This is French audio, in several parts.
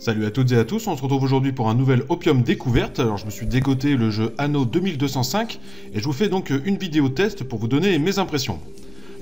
Salut à toutes et à tous, on se retrouve aujourd'hui pour un nouvel Opium découverte. Alors je me suis dégoté le jeu Anno 2205 et je vous fais donc une vidéo test pour vous donner mes impressions.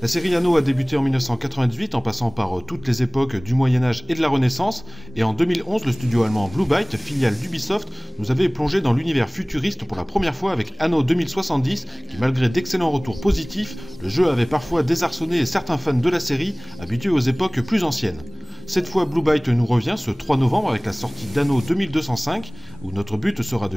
La série Anno a débuté en 1998 en passant par toutes les époques du Moyen Âge et de la Renaissance et en 2011 le studio allemand Blue Byte, filiale d'Ubisoft, nous avait plongé dans l'univers futuriste pour la première fois avec Anno 2070 qui malgré d'excellents retours positifs, le jeu avait parfois désarçonné certains fans de la série habitués aux époques plus anciennes. Cette fois, Blue Byte nous revient ce 3 novembre avec la sortie d'Anno 2205, où notre but sera de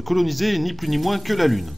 coloniser ni plus ni moins que la Lune.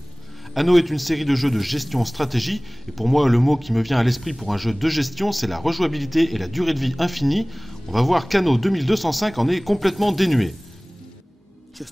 Anno est une série de jeux de gestion-stratégie, et pour moi le mot qui me vient à l'esprit pour un jeu de gestion c'est la rejouabilité et la durée de vie infinie. On va voir qu'Anno 2205 en est complètement dénué.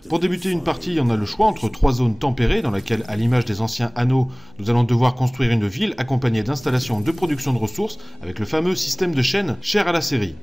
Pour débuter une partie, on a le choix entre trois zones tempérées dans lesquelles, à l'image des anciens anneaux, nous allons devoir construire une ville accompagnée d'installations de production de ressources avec le fameux système de chaîne cher à la série.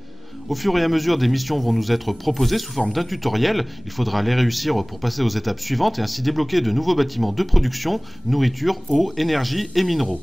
Au fur et à mesure, des missions vont nous être proposées sous forme d'un tutoriel. Il faudra les réussir pour passer aux étapes suivantes et ainsi débloquer de nouveaux bâtiments de production, nourriture, eau, énergie et minéraux.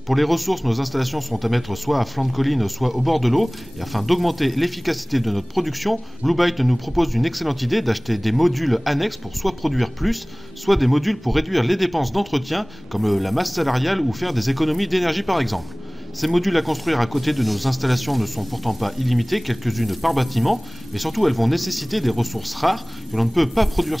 Pour les ressources, nos installations sont à mettre soit à flanc de colline, soit au bord de l'eau, et afin d'augmenter l'efficacité de notre production, Bluebyte nous propose une excellente idée d'acheter des modules annexes pour soit produire plus, soit des modules pour réduire les dépenses d'entretien, comme la masse salariale ou faire des économies d'énergie par exemple. Ces modules à construire à côté de nos installations ne sont pourtant pas illimités, quelques-unes par bâtiment, mais surtout elles vont nécessiter des ressources rares que l'on ne peut pas produire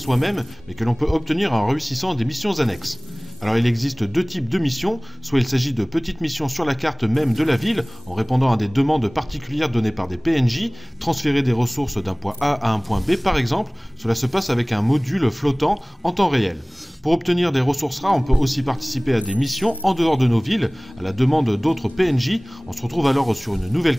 soi-même, mais que l'on peut obtenir en réussissant des missions annexes. Alors il existe deux types de missions, soit il s'agit de petites missions sur la carte même de la ville, en répondant à des demandes particulières données par des PNJ, transférer des ressources d'un point A à un point B par exemple, cela se passe avec un module flottant en temps réel. Pour obtenir des ressources rares, on peut aussi participer à des missions en dehors de nos villes, à la demande d'autres PNJ. On se retrouve alors sur une nouvelle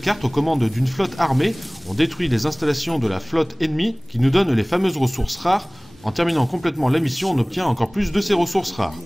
carte aux commandes d'une flotte armée. On détruit les installations de la flotte ennemie qui nous donne les fameuses ressources rares. En terminant complètement la mission, on obtient encore plus de ces ressources rares.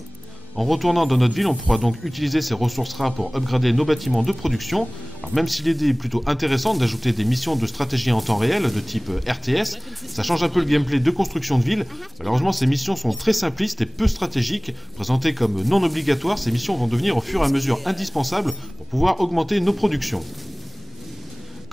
En retournant dans notre ville, on pourra donc utiliser ces ressources rares pour upgrader nos bâtiments de production. Alors même si l'idée est plutôt intéressante d'ajouter des missions de stratégie en temps réel de type RTS, ça change un peu le gameplay de construction de ville. Malheureusement, ces missions sont très simplistes et peu stratégiques. Présentées comme non obligatoires, ces missions vont devenir au fur et à mesure indispensables pour pouvoir augmenter nos productions.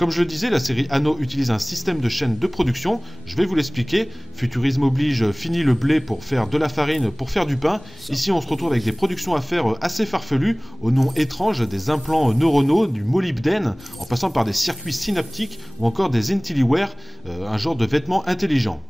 Comme je le disais, la série Anno utilise un système de chaîne de production. Je vais vous l'expliquer. Futurisme oblige, fini le blé pour faire de la farine, pour faire du pain. Ici, on se retrouve avec des productions à faire assez farfelues, au nom étrange des implants neuronaux, du molybdène, en passant par des circuits synaptiques ou encore des IntelliWare, euh, un genre de vêtements intelligents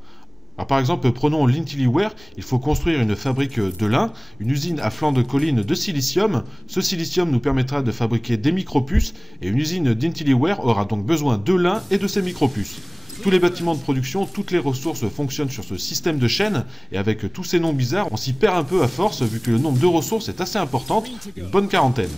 par exemple, prenons l'Intiliware, il faut construire une fabrique de lin, une usine à flanc de colline de silicium. Ce silicium nous permettra de fabriquer des micropuces, et une usine d'Intiliware aura donc besoin de lin et de ces micropuces. Tous les bâtiments de production, toutes les ressources fonctionnent sur ce système de chaîne, et avec tous ces noms bizarres, on s'y perd un peu à force vu que le nombre de ressources est assez important, une bonne quarantaine.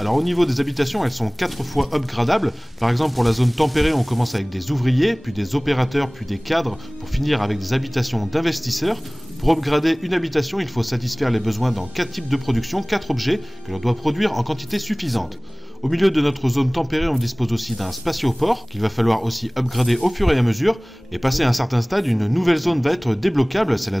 Alors au niveau des habitations, elles sont 4 fois upgradables. Par exemple, pour la zone tempérée, on commence avec des ouvriers, puis des opérateurs, puis des cadres, pour finir avec des habitations d'investisseurs. Pour upgrader une habitation, il faut satisfaire les besoins dans 4 types de production, 4 objets que l'on doit produire en quantité suffisante. Au milieu de notre zone tempérée, on dispose aussi d'un spatioport qu'il va falloir aussi upgrader au fur et à mesure. Et passer à un certain stade, une nouvelle zone va être débloquable, c'est la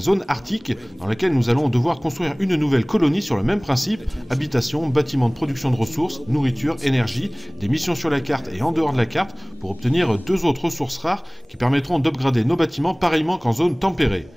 zone arctique, dans laquelle nous allons devoir construire une nouvelle colonie sur le même principe, habitation, bâtiment de production de ressources, nourriture, énergie, des missions sur la carte et en dehors de la carte, pour obtenir deux autres ressources rares qui permettront d'upgrader nos bâtiments pareillement qu'en zone tempérée.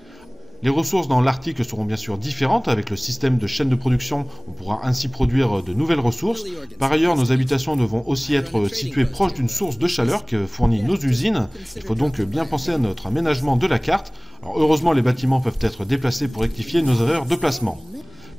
Les ressources dans l'Arctique seront bien sûr différentes. Avec le système de chaîne de production, on pourra ainsi produire de nouvelles ressources. Par ailleurs, nos habitations devront aussi être situées proches d'une source de chaleur que fournit nos usines. Il faut donc bien penser à notre aménagement de la carte. heureusement, les bâtiments peuvent être déplacés pour rectifier nos erreurs de placement.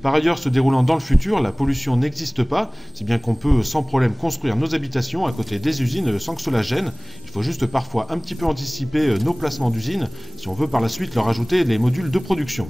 Par ailleurs, se déroulant dans le futur, la pollution n'existe pas, si bien qu'on peut sans problème construire nos habitations à côté des usines sans que cela gêne. Il faut juste parfois un petit peu anticiper nos placements d'usines si on veut par la suite leur ajouter les modules de production.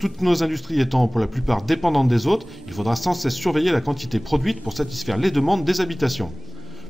Toutes nos industries étant pour la plupart dépendantes des autres, il faudra sans cesse surveiller la quantité produite pour satisfaire les demandes des habitations.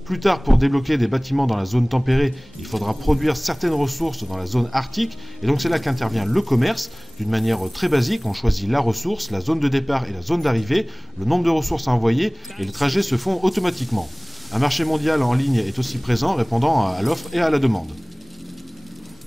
Plus tard, pour débloquer des bâtiments dans la zone tempérée, il faudra produire certaines ressources dans la zone arctique, et donc c'est là qu'intervient le commerce. D'une manière très basique, on choisit la ressource, la zone de départ et la zone d'arrivée, le nombre de ressources à envoyer, et les trajets se font automatiquement. Un marché mondial en ligne est aussi présent, répondant à l'offre et à la demande.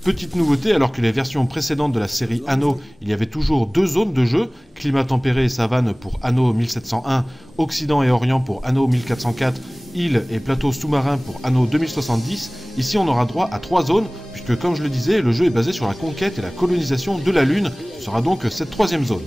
Petite nouveauté, alors que les versions précédentes de la série Anno, il y avait toujours deux zones de jeu, climat tempéré et savane pour Anno 1701, Occident et Orient pour Anno 1404, île et plateau sous-marin pour Anno 2070, ici on aura droit à trois zones, puisque comme je le disais, le jeu est basé sur la conquête et la colonisation de la Lune, ce sera donc cette troisième zone.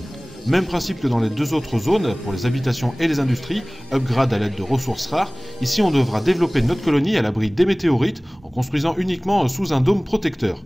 Même principe que dans les deux autres zones, pour les habitations et les industries, upgrade à l'aide de ressources rares, ici on devra développer notre colonie à l'abri des météorites en construisant uniquement sous un dôme protecteur.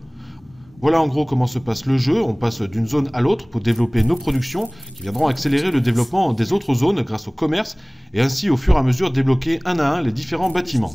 Voilà en gros comment se passe le jeu, on passe d'une zone à l'autre pour développer nos productions qui viendront accélérer le développement des autres zones grâce au commerce et ainsi au fur et à mesure débloquer un à un les différents bâtiments.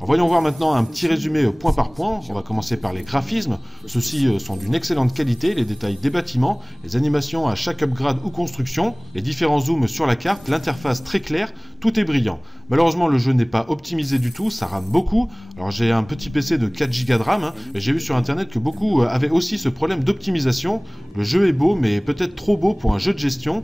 voyons voir maintenant un petit résumé point par point, on va commencer par les graphismes, ceux-ci euh, sont d'une excellente qualité, les détails des bâtiments, les animations à chaque upgrade ou construction, les différents zooms sur la carte, l'interface très claire, tout est brillant. Malheureusement le jeu n'est pas optimisé du tout, ça rame beaucoup, alors j'ai un petit PC de 4 Go de RAM, hein, mais j'ai vu sur internet que beaucoup euh, avaient aussi ce problème d'optimisation. Le jeu est beau, mais peut-être trop beau pour un jeu de gestion.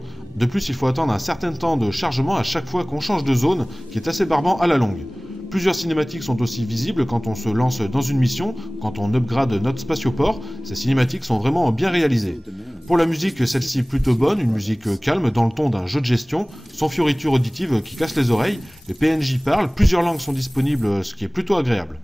De plus, il faut attendre un certain temps de chargement à chaque fois qu'on change de zone, qui est assez barbant à la longue. Plusieurs cinématiques sont aussi visibles quand on se lance dans une mission, quand on upgrade notre spatioport. Ces cinématiques sont vraiment bien réalisées. Pour la musique, celle-ci est plutôt bonne, une musique calme dans le ton d'un jeu de gestion, sans fioritures auditives qui cassent les oreilles. Les PNJ parlent, plusieurs langues sont disponibles, ce qui est plutôt agréable.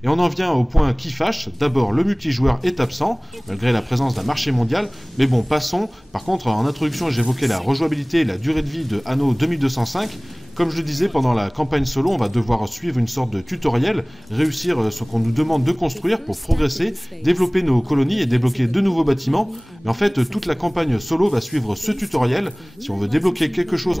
Et on en vient au point qui fâche. D'abord, le multijoueur est absent, malgré la présence d'un marché mondial. Mais bon, passons. Par contre, en introduction, j'évoquais la rejouabilité et la durée de vie de Anno 2205. Comme je le disais, pendant la campagne solo, on va devoir suivre une sorte de tutoriel, réussir euh, ce qu'on nous demande de construire pour progresser, développer nos colonies et débloquer de nouveaux bâtiments. Mais en fait, toute la campagne solo va suivre ce tutoriel. Si on veut débloquer quelque chose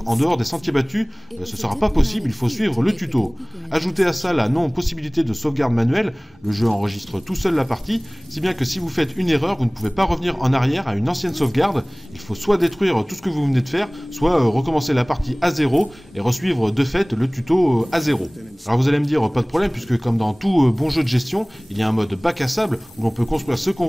en dehors des sentiers battus, euh, ce sera pas possible, il faut suivre le tuto. Ajoutez à ça la non-possibilité de sauvegarde manuelle, le jeu enregistre tout seul la partie, si bien que si vous faites une erreur, vous ne pouvez pas revenir en arrière à une ancienne sauvegarde, il faut soit détruire tout ce que vous venez de faire, soit euh, recommencer la partie à zéro et de fait le tuto euh, à zéro. Alors vous allez me dire, pas de problème, puisque comme dans tout euh, bon jeu de gestion, il y a un mode bac à sable où l'on peut construire ce qu'on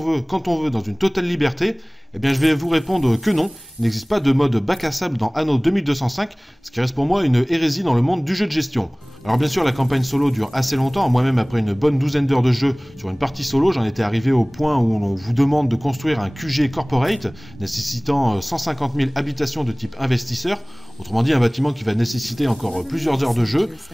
veut, quand on veut, dans une totale liberté. Eh bien je vais vous répondre que non, il n'existe pas de mode bac à sable dans Anno 2205, ce qui reste pour moi une hérésie dans le monde du jeu de gestion. Alors bien sûr, la campagne solo dure assez longtemps. Moi-même, après une bonne douzaine d'heures de jeu sur une partie solo, j'en étais arrivé au point où on vous demande de construire un QG corporate nécessitant 150 euh, 000 habitations de type investisseur. Autrement dit, un bâtiment qui va nécessiter encore plusieurs heures de jeu.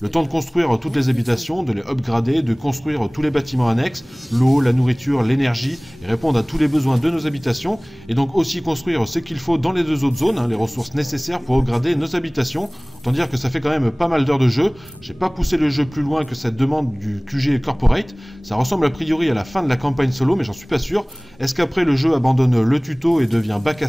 Le temps de construire toutes les habitations, de les upgrader, de construire tous les bâtiments annexes, l'eau, la nourriture, l'énergie, et répondre à tous les besoins de nos habitations. Et donc aussi construire ce qu'il faut dans les deux autres zones, hein, les ressources nécessaires pour upgrader nos habitations. Autant dire que ça fait quand même pas mal d'heures de jeu. J'ai pas poussé le jeu plus loin que cette demande du QG Corporate. Ça ressemble a priori à la fin de la campagne solo, mais j'en suis pas sûr. Est-ce qu'après le jeu abandonne le tuto et devient bac à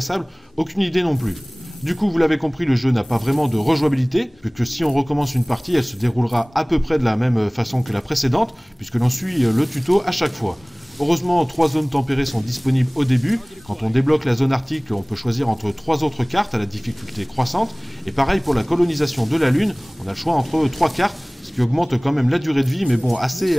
sable? Aucune idée non plus. Du coup, vous l'avez compris, le jeu n'a pas vraiment de rejouabilité, puisque si on recommence une partie, elle se déroulera à peu près de la même façon que la précédente, puisque l'on suit le tuto à chaque fois. Heureusement, trois zones tempérées sont disponibles au début. Quand on débloque la zone arctique, on peut choisir entre trois autres cartes à la difficulté croissante. Et pareil pour la colonisation de la Lune, on a le choix entre trois cartes, ce qui augmente quand même la durée de vie, mais bon, assez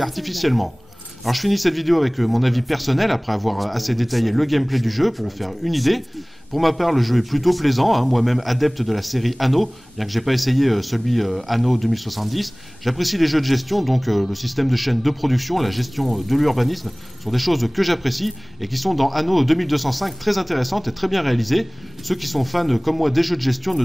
artificiellement. Alors je finis cette vidéo avec euh, mon avis personnel après avoir euh, assez détaillé le gameplay du jeu pour vous faire une idée. Pour ma part, le jeu est plutôt plaisant, hein. moi-même adepte de la série Anno, bien que j'ai pas essayé euh, celui Anno 2070. J'apprécie les jeux de gestion, donc le système de chaîne de production, la gestion de l'urbanisme, sont des choses que j'apprécie et qui sont dans Anno 2205 très intéressantes et très bien réalisées. Ceux qui sont fans comme moi des jeux de gestion ne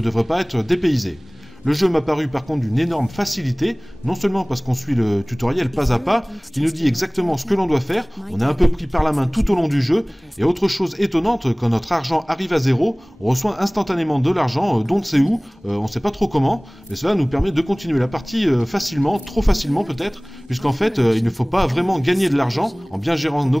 devraient pas être dépaysés. Le jeu m'a paru par contre d'une énorme facilité, non seulement parce qu'on suit le tutoriel pas à pas, qui nous dit exactement ce que l'on doit faire, on est un peu pris par la main tout au long du jeu, et autre chose étonnante, quand notre argent arrive à zéro, on reçoit instantanément de l'argent, euh, dont on ne sait où, euh, on ne sait pas trop comment, mais cela nous permet de continuer la partie euh, facilement, trop facilement peut-être, puisqu'en fait il ne faut pas vraiment gagner de l'argent en bien gérant nos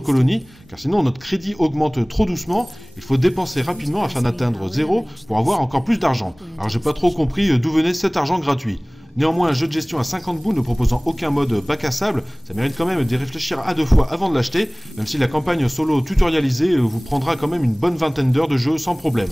colonies, car sinon notre crédit augmente trop doucement, il faut dépenser rapidement afin d'atteindre zéro pour avoir encore plus d'argent. Alors j'ai pas trop compris d'où venait cet argent gratuit. Néanmoins, un jeu de gestion à 50 bouts ne proposant aucun mode bac à sable, ça mérite quand même d'y réfléchir à deux fois avant de l'acheter, même si la campagne solo tutorialisée vous prendra quand même une bonne vingtaine d'heures de jeu sans problème.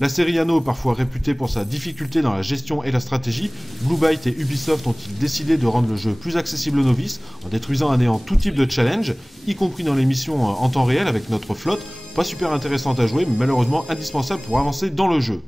La série Anno, parfois réputée pour sa difficulté dans la gestion et la stratégie, Blue Byte et Ubisoft ont-ils décidé de rendre le jeu plus accessible aux novices en détruisant un néant tout type de challenge, y compris dans les missions en temps réel avec notre flotte, pas super intéressante à jouer mais malheureusement indispensable pour avancer dans le jeu.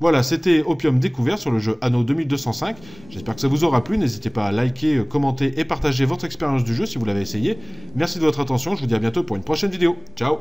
Voilà, c'était Opium Découvert sur le jeu Anno 2205. J'espère que ça vous aura plu. N'hésitez pas à liker, euh, commenter et partager votre expérience du jeu si vous l'avez essayé. Merci de votre attention. Je vous dis à bientôt pour une prochaine vidéo. Ciao